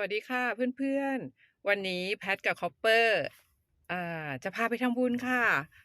วัสดีค่ะเพื่อนๆ วันนี้แพทกับคอปเปอร์อ่าจะพาไปทำบุญค่ะ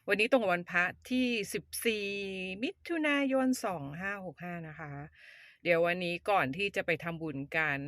วันนี้ตรงวันพระที่ 14 มิถุนายน 2565 นะคะ เดี๋ยววันนี้ก่อนที่จะไปทำบุญกัน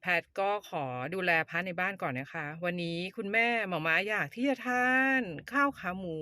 แพทก็ขอดูแลพระในบ้านก่อนนะคะ วันนี้คุณแม่หมอม้าอยากที่จะทานข้าวขาหมู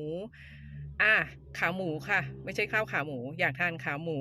อะขาหมูค่ะ ไม่ใช่ข้าวขาหมู อยากทานขาหมู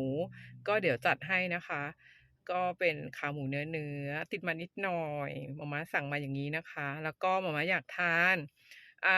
ก็เดี๋ยวจัดให้นะคะ ก็เป็นขาหมูเนื้อเนื้อติดมันนิดหน่อยหมอม้าสั่งมาอย่างนี้นะคะ แล้วก็หมอม้าอยากทานอ่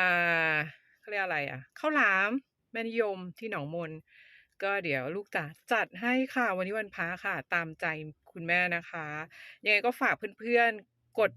าเขาเรียกอะไรอะข้าวหลามแม่นิยมที่หนองมน ก็เดี๋ยวลูกจ๋าจัดให้ค่ะวันนี้วันพระค่ะ ตามใจคุณแม่นะคะ ยังไงก็ฝากเพื่อนๆกด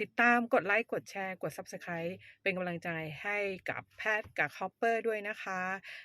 ติดตามกดไลค์กดแชร์ กด Subscribe เป็นกำลังใจให้กับแพทย์กับคอปเปอร์ด้วยนะคะ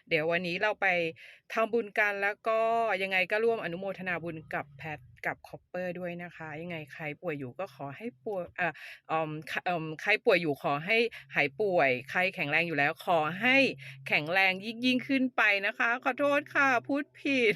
เดี๋ยววันนี้เราไปทำบุญกันแล้วก็ยังไงก็ร่วมอนุโมทนาบุญกับแพทย์กับคอปเปอร์ด้วยนะคะ ยังไงใครป่วยอยู่ก็ขอให้ป่วยเอ่ออมเอิ่มใครป่วยอยู่ขอให้หายป่วย ใครแข็งแรงอยู่แล้วขอให้แข็งแรงยิ่งยิ่งขึ้นไปนะคะ ขอโทษค่ะ พูดผิด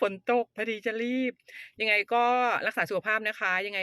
ฝนตกพอดีจะรีบ ยังไงก็รักษาสุขภาพนะคะ ยังไง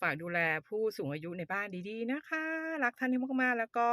ฝากดูแลผู้สูงอายุในบ้านดีๆนะคะ รักท่านให้มากๆ แล้วก็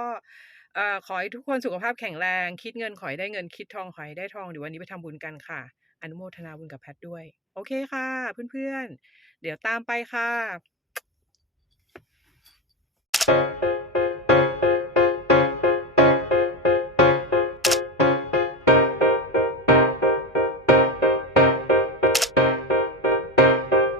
ขอให้ทุกคนสุขภาพแข็งแรง คิดเงินขอให้ได้เงินคิดทองขอให้ได้ทองเดี๋ยววันนี้ไปทำบุญกันค่ะ อนุโมทนาบุญกับแพทด้วย โอเคค่ะ เพื่อนๆ เดี๋ยวตามไปค่ะค่ะ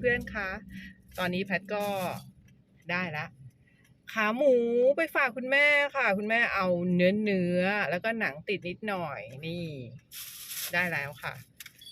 เพื่อนๆคะ ตอนนี้แพทก็ได้ละ ขาหมูไปฝากคุณแม่ค่ะ คุณแม่เอาเนื้อเนื้อแล้วก็หนังติดนิดหน่อยนี่ ได้แล้วค่ะ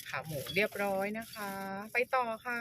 ขาหมูเรียบร้อยนะคะ ไปต่อค่ะ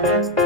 เ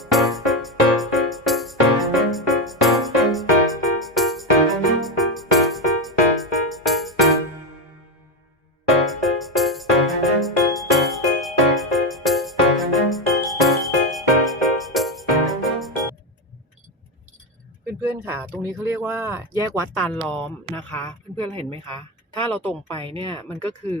รงนี้เขาเรียกว่าแยกวัดตาลล้อมนะคะ เพื่อนๆเห็นไหมคะ ถ้าเราตรงไปเนี่ยมันก็คือ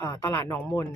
อตลาดหนองมน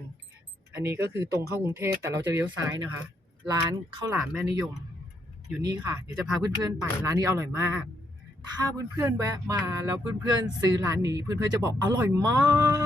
อันนี้ก็คือตรงเข้ากรุงเทพแต่เราจะเลี้ยวซ้ายนะคะ ร้านข้าวหลามแม่นิยม อยู่นี่ค่ะ เดี๋ยวจะพาเพื่อนๆไปร้านนี้อร่อยมาก ถ้าเพื่อนๆแวะมาแล้วเพื่อนๆซื้อร้านนี้เพื่อนๆจะบอกอร่อยม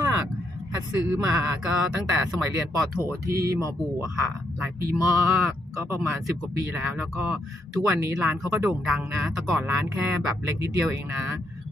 าก ถ้าซื้อมาก็ตั้งแต่สมัยเรียนปอโทที่มอบูอะค่ะ หลายปีมากก็ประมาณ 10 กว่าปีแล้ว แล้วก็ทุกวันนี้ร้านเขาก็โด่งดังนะ แต่ก่อนร้านแค่แบบเล็กนิดเดียวเองนะ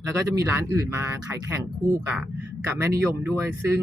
แล้วก็จะมีร้านอื่นมาขายแข่งคู่กับกับแม่นิยมด้วย ซึ่ง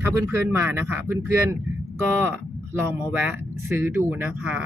ถ้าเพื่อนๆมานะคะ เพื่อนๆก็ลองมาแวะซื้อดูนะคะ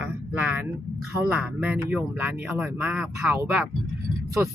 ร้านข้าวหลามแม่นิยม ร้านนี้อร่อยมาก เผาแบบ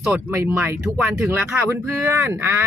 สดๆใหม่ ๆ ทุกวันถึงแล้วค่ะเพื่อนๆ อ่า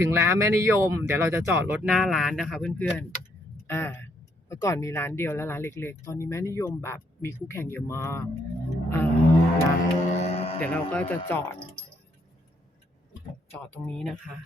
ถึงแล้วแม่นิยม เดี๋ยวเราจะจอดรถหน้าร้านนะคะ เพื่อนๆ อ่าเมื่อก่อนมีร้านเดียวแล้วร้านเล็ก ๆ ตอนนี้แม่นิยมแบบมีคู่แข่งเยอะมากอ่านะเดี๋ยวเราก็จะจอด จอดตรงนี้นะคะ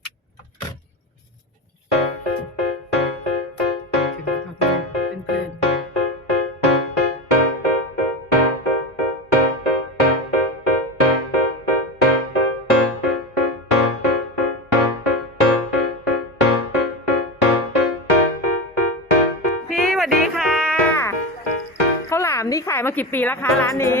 มนี่ขายมากี่ปีแล้วคะร้านนี้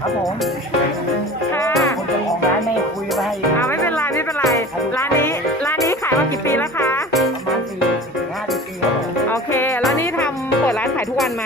ครับผมค่ะคนเจ้าของร้านไม่คุยไปให้อ่าไม่เป็นไรไม่เป็นไร ร้านนี้ร้านนี้ขายมากี่ปีแล้วคะ ประมาณสี่สิบถึงห้าสิบปีครับผมโอเค แล้วนี่ทำเปิดร้านขายทุกวันไหม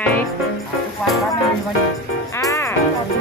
ทุกวันครับไม่มีวันหยุดอ่า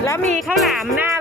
แล้วมีข้าวหลามหน้า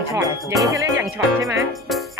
ออย่างช็อตอย่างนี้เขาเรียกอย่างช็อตใช่ไหม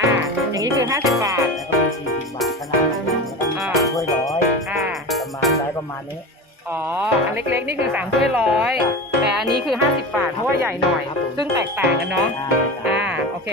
อ่า อย่างนี้คือห้าสิบบาท แล้วก็มีสี่สิบบาทขนาดกลางแล้วก็มีอ่าสามถ้วยร้อยอ่า ประมาณได้ประมาณนี้อ๋อ อันเล็กๆ นี่คือสามถ้วยร้อย แต่อันนี้คือห้าสิบบาท เพราะว่าใหญ่หน่อย ซึ่งแตกต่างกันเนาะอ่าอ่า โอเค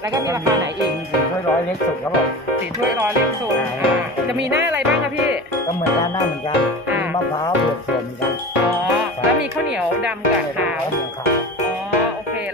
แล้วก็มีราคาไหนอีกมีสี่ถ้วยร้อยเล็กสุดครับผมสี่ถ้วยร้อยเล็กสุดอ่าจะมีหน้าอะไรบ้างคะพี่ ก็เหมือนกันหน้าเหมือนกันอ่ามีมีมะพร้าวบวกส่วนเหมือนกัน อ๋อ แล้วมีข้าวเหนียวดำกับขาวเหนียวขาวอ๋อโอเค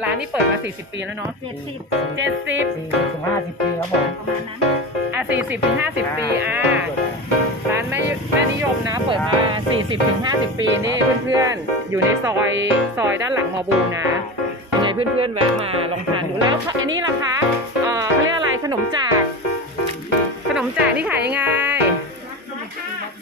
ร้านนี้เปิดมา 40 ปีแล้วเนาะเจ็ดสิบเจ็ดสิบสี่สิบถึงห้าสิบปีครับผมประมาณนั้นอะสี่สิบถึงห้าสิบปีอ่าร้านแม่ยแม่นิยมนะ เปิดมา 40ถึง50 ปีนี่เพื่อนๆ อยู่ในซอยซอยด้านหลังมอบูนะยังไงเพื่อนๆแวะมาลองทานดูแล้วอันนี้ล่ะคะเอ่อเขาเรียกอะไรขนมจาก ขนมจากนี่ขายยังไง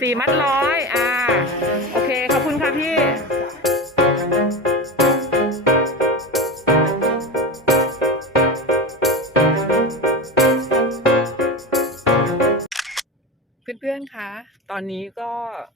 สี่มัดร้อย อ่า โอเค ขอบคุณค่ะพี่ อนนี้ก็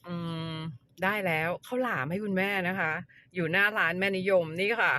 อืมได้แล้วข้าวหลามให้คุณแม่นะคะ อยู่หน้าร้านแม่นิยมนี่ค่ะ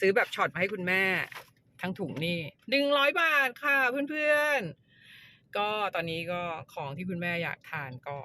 ซื้อแบบช็อตมาให้คุณแม่ ทั้งถุงนี่หนึ่งร้อยบาทค่ะเพื่อนๆ ก็ตอนนี้ก็ของที่คุณแม่อยากทานก็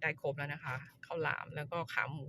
ได้ครบแล้วนะคะข้าวหลามแล้วก็ขาหมู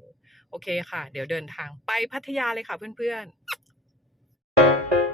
โอเคค่ะ เดี๋ยวเดินทางไปพัทยาเลยค่ะเพื่อนๆ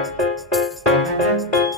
เ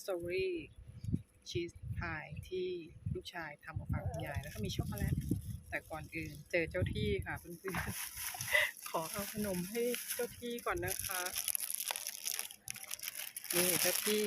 สตรอเบอรี่ชีสพายที่ลูกชายทำมาฝากคุณยาย แล้วก็มีช็อกโกแลต แต่ก่อนอื่นเจอเจ้าที่ค่ะเพื่อนๆ ขอเอาขนมให้เจ้าที่ก่อนนะคะ นี่เจ้าที่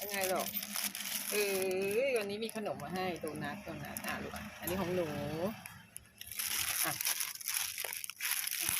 ยังไงหรอกเออวันนี้มีขนมมาให้โดนัทโดนัทอะลูกอันนี้ของหนูอะอะ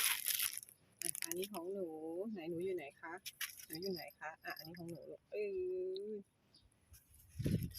อะอันนี้ของหนูไหนหนูอยู่ไหนคะ หนูอยู่ไหนคะ อะ อันนี้ของหนูลูกเออ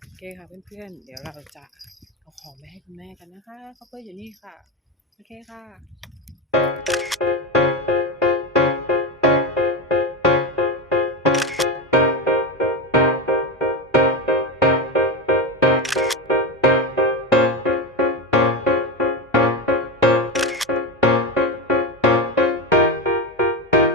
โอเคค่ะเพื่อนๆ เดี๋ยวเราจะเอาของไปให้คุณแม่กันนะคะข้าวเพื่ออยู่นี่ค่ะ โอเคค่ะ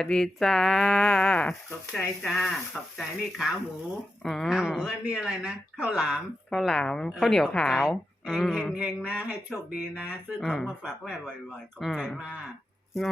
วัสดีจ้า ขอบใจจ้า ขอบใจนี่ขาหมูอืขามหมูอันนี้อะไรนะข้าวหลามข้าวหลามออข้าวเหนียวขอบใจขาวเฮอืงมเฮงเฮงนะ ให้โชคดีนะ ซื้อของอืมมาฝากแม่บ่อยๆ ขอบใจอืม มาก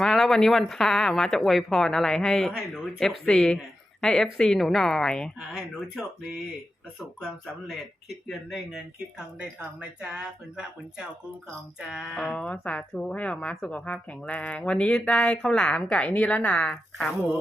มาแล้ววันนี้วันพระมาจะอวยพรอะไรให้ก็ให้หนูโชค FC ดีไง ให้เอฟซีหนูหน่อย อ่าให้หนูโชคดี ประสบความสำเร็จคิดเงินได้เงิน คิดทองได้ทองนะจ้าคุณพระคุณเจ้าคุ้มครองจ้าอ๋อ สาธุให้ออกมาสุขภาพแข็งแรง วันนี้ได้ข้าวหลามกับไอ้นี่แล้วนะขาหมู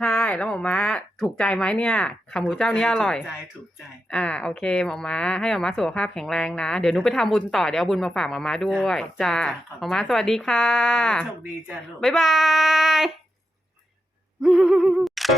ใช่แล้วหมอม้าถูกใจไหมเนี่ย ขาหมูเจ้านี้อร่อย ถูกใจถูกใจอ่าโอเคหมอม้าให้หมอม้าสุขภาพแข็งแรงนะ เดี๋ยวหนูไปทำบุญต่อเดี๋ยวเอาบุญมาฝากหมอม้าด้วยจ้ะจ้าขอบใจหมอม้าจ้ะสวัสดีค่ะโชคดีจ้าลูก บ๊ายบาย เพ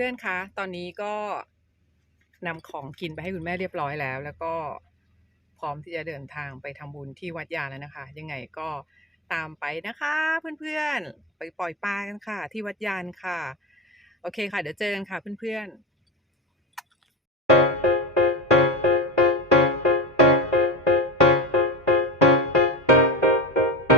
ื่อนๆ คะ ตอนนี้ก็นำของกินไปให้คุณแม่เรียบร้อยแล้ว แล้วก็ พร้อมที่จะเดินทางไปทำบุญที่วัดยาแล้วนะคะ ยังไงก็ตามไปนะคะเพื่อนๆ ไปปล่อยปลากันค่ะ ที่วัดยานค่ะ โอเคค่ะ เดี๋ยวเจอกันค่ะเพื่อนๆ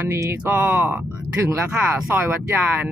อนนี้ก็ถึงแล้วค่ะ ซอยวัดยาน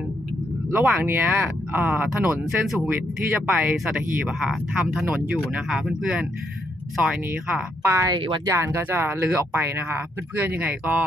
ระหว่างเนี้ยถนนเส้นสุขวิทที่จะไปสัตหีบอะค่ะทำถนนอยู่นะคะ เพื่อนๆซอยนี้ค่ะ ป้ายวัดยานก็จะลื้อออกไปนะคะ เพื่อนๆยังไงก็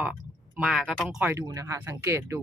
มาก็ต้องคอยดูนะคะ สังเกตดู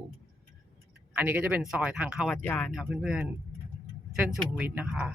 อันนี้ก็จะเป็นซอยทางเข้าวัดยานค่ะ เพื่อนๆ เส้นสุขวิทนะคะ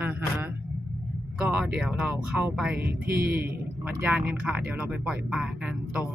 อ่าฮะก็เดี๋ยวเราเข้าไปที่วัดยานกันค่ะ เดี๋ยวเราไปปล่อยปลากันตรง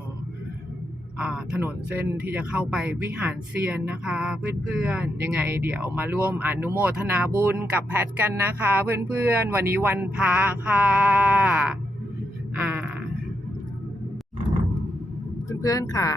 ถนนเส้นที่จะเข้าไปวิหารเซียนนะคะ เพื่อนๆยังไงเดี๋ยวมาร่วมอนุโมทนาบุญกับแพทกันนะคะ เพื่อนๆ วันนี้วันพระค่ะอ่าเพื่อนๆค่ะ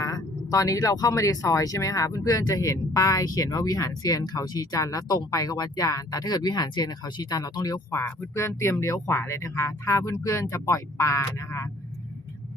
ตอนนี้เราเข้ามาในซอยใช่ไหมคะเพื่อนๆจะเห็นป้ายเขียนว่าวิหารเซียนเขาชีจันแล้วตรงไปก็วัดยาน แต่ถ้าเกิดวิหารเซียนกับเขาชีจันเราต้องเลี้ยวขวาเพื่อนๆเตรียมเลี้ยวขวาเลยนะคะ ถ้าเพื่อนๆจะปล่อยปลานะคะ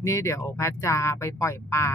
นี่เดี๋ยวแพทจะไปปล่อยปลา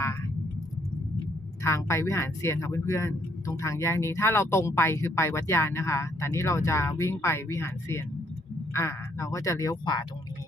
ทางไปวิหารเซียนค่ะเพื่อนๆ ตรงทางแยกนี้ ถ้าเราตรงไปคือไปวัดยานนะคะ แต่นี่เราจะวิ่งไปวิหารเซียน อ่า เราก็จะเลี้ยวขวาตรงนี้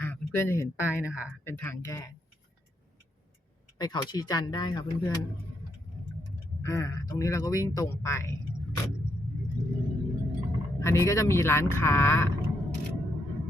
อ่า เพื่อนๆจะเห็นป้ายนะคะ เป็นทางแยก ไปเขาชีจันได้ค่ะเพื่อนๆ อ่า ตรงนี้เราก็วิ่งตรงไป อันนี้ก็จะมีร้านค้า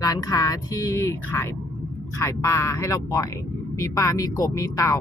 ร้านค้าที่ขายขายปลาให้เราปล่อย มีปลา มีกบ มีเต่า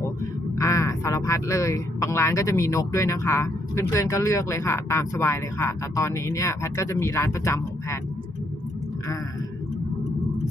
อ่า สารพัดเลย บางร้านก็จะมีนกด้วยนะคะ เพื่อนๆก็เลือกเลยค่ะ ตามสบายเลยค่ะ แต่ตอนนี้เนี่ยแพทก็จะมีร้านประจำของแพทอ่า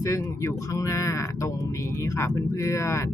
ซึ่งอยู่ข้างหน้าตรงนี้ค่ะเพื่อน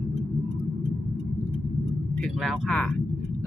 ๆ ถึงแล้วค่ะ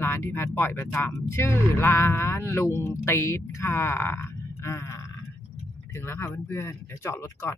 ร้านที่แพทปล่อยประจำชื่อร้านลุงตีดค่ะ อ่า ถึงแล้วค่ะเพื่อนๆ เดี๋ยวจอดรถก่อน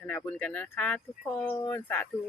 ทนาบุญกันนะคะ ทุกคนสาธุ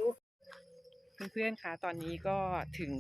เพื่อนๆคะตอนนี้ก็ถึง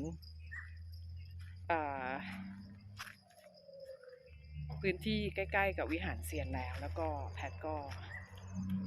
พื้นที่ใกล้ ๆ กับวิหารเซียนแล้ว แล้วก็แพทก็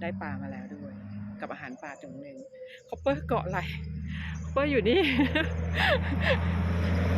ได้ปลามาแล้วด้วย กับอาหารปลาถุงหนึ่งคอปเปอร์เกาะอะไรคอปเปอร์อยู่นี่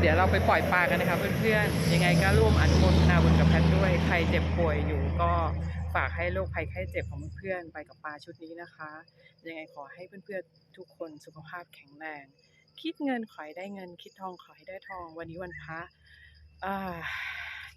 เดี๋ยวเราไปปล่อยปลากันนะคะเพื่อนๆ ยังไงก็ร่วมอนุโมทนาบุญกับแพทด้วย ใครเจ็บป่วยอยู่ก็ ฝากให้โรคภัยไข้เจ็บของเพื่อนๆไปกับปลาชุดนี้นะคะ ยังไงขอให้เพื่อนๆทุกคนสุขภาพแข็งแรง คิดเงินขอให้ได้เงิน คิดทองขอให้ได้ทอง วันนี้วันพระ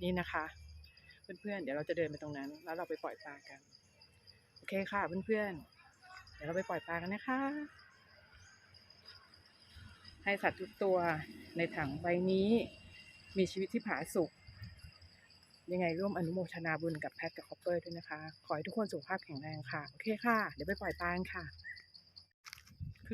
นี่นะคะ เพื่อนๆเดี๋ยวเราจะเดินไปตรงนั้น แล้วเราไปปล่อยปลากัน โอเคค่ะเพื่อนๆเดี๋ยวเราไปปล่อยปลากันนะคะ ให้สัตว์ทุกตัวในถังใบนี้ มีชีวิตที่ผาสุก ยังไงร่วมอนุโมทนาบุญกับแพทกับคอปเปอร์ด้วยนะคะ ขอให้ทุกคนสุขภาพแข็งแรงค่ะ โอเคค่ะ เดี๋ยวไปปล่อยปลาค่ะ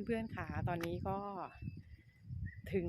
เพื่อนๆค่ะ ตอนนี้ก็ถึง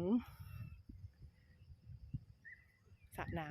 สระน้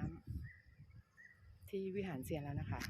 ำที่วิหารเซียนแล้วนะคะ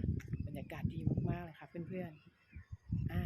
บรรยากาศดีมากๆเลยค่ะ เพื่อนๆอ่า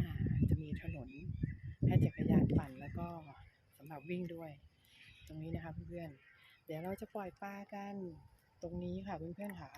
จะมีถนนให้จักรยานปั่นแล้วก็สำหรับวิ่งด้วย ตรงนี้นะคะเพื่อนๆเดี๋ยวเราจะปล่อยปลากัน ตรงนี้ค่ะเพื่อนๆค่ะ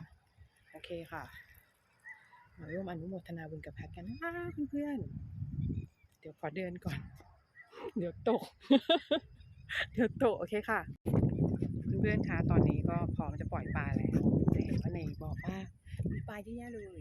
โอเคค่ะ มาร่วมอนุโมทนาบุญกับแพทกันนะคะเพื่อนๆ เดี๋ยวขอเดินก่อน เดี๋ยวตก เดี๋ยวตก โอเคค่ะ เพื่อนๆคะตอนนี้ก็พร้อมจะปล่อยปลาแล้วจะเห็นว่าในบ่อปลามีปลาเยอะแยะเลย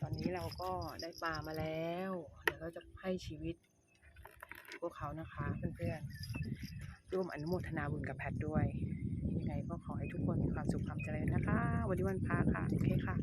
ตอนนี้เราก็ได้ปลามาแล้ว เดี๋ยวเราจะให้ชีวิตพวกเขานะคะเพื่อนๆร่วมอนุโมทนาบุญกับแพทด้วย ยังไงก็ขอให้ทุกคนมีความสุขความเจริญนะคะ วันนี้วันพระค่ะ โอเคค่ะ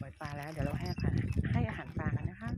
ปล่อยปลาแล้วเดี๋ยวเราให้อาหารให้อาหารปลากันนะคะ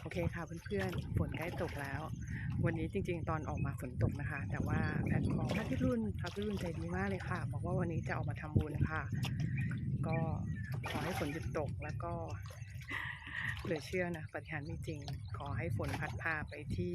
โอเคค่ะเพื่อนๆ ฝนใกล้ตกแล้ว วันนี้จริงๆ ตอนออกมาฝนตกนะคะ แต่ว่าแพทของพระพิรุณพระพิรุณใจดีมากเลยค่ะ บอกว่าวันนี้จะออกมาทำบุญค่ะ ก็ขอให้ฝนหยุดตกแล้วก็เหลือเชื่อนะปฏิหารมีจริง ขอให้ฝนพัดพาไปที่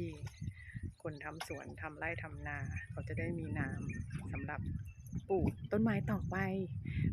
คนทำสวนทำไร่ทำนา เขาจะได้มีน้ำสำหรับปลูกต้นไม้ต่อไป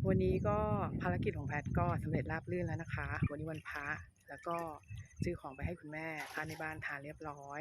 วันนี้ก็ภารกิจของแพทก็สำเร็จราบรื่นแล้วนะคะ วันนี้วันพระแล้วก็ ซื้อของไปให้คุณแม่ทานในบ้านทานเรียบร้อย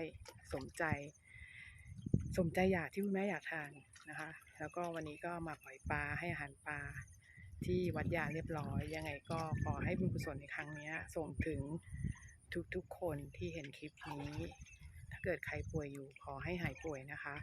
สมใจ สมใจอยากที่คุณแม่อยากทานนะคะ แล้วก็วันนี้ก็มาปล่อยปลาให้อาหารปลาที่วัดยาเรียบร้อย ยังไงก็ขอให้บุญกุศลในครั้งนี้ส่งถึงทุกๆคนที่เห็นคลิปนี้ ถ้าเกิดใครป่วยอยู่ขอให้หายป่วยนะคะ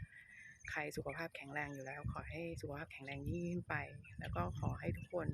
ใครสุขภาพแข็งแรงอยู่แล้ว ขอให้สุขภาพแข็งแรงยิ่งขึ้นไป แล้วก็ขอให้ทุกคน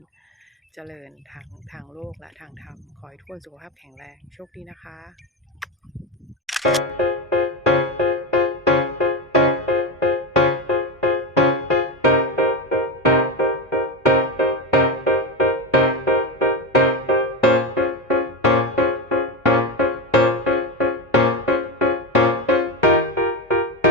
เจริญทางทางโลกและทางธรรม ขอให้ทุกคนสุขภาพแข็งแรง โชคดีนะคะ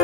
เ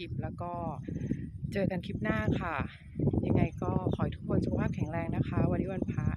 ลิป แล้วก็เจอกันคลิปหน้าค่ะ ยังไงก็ขอให้ทุกคนสุขภาพแข็งแรงนะคะ วันนี้วันพระ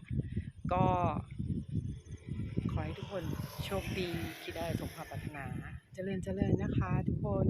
ก็ ขอให้ทุกคนโชคดีคิดได้สมความปรารถนา เจริญเจริญนะคะ ทุกคน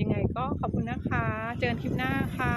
ยังไงก็ขอบคุณนะคะ เจอกันคลิปหน้าค่ะ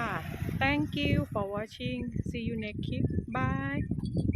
thank you for watching see you next clip bye